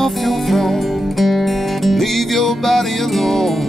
off your throne. Leave your body alone.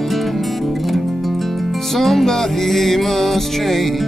Somebody must change.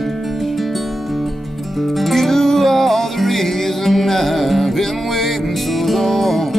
You are the reason I've been waiting so long.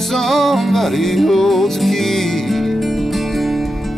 Somebody holds a key.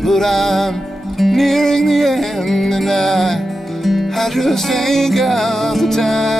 But I'm nearing the end and I, I just ain't got the time.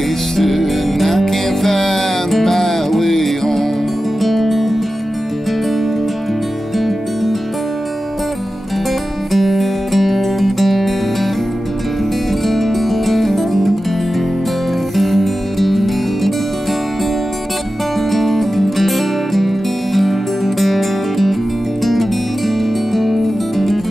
Wasted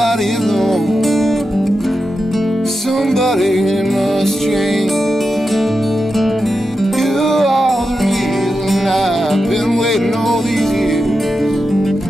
your alone. Somebody must change. You are the reason I've been waiting all these years.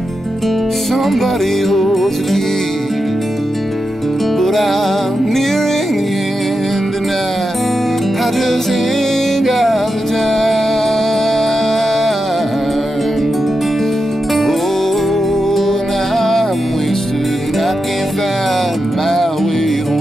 Somebody holds the key, but I'm I can't find my way home.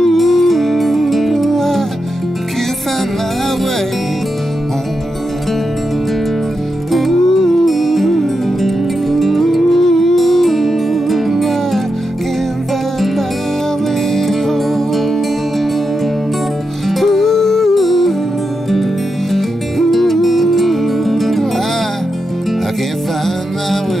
highway.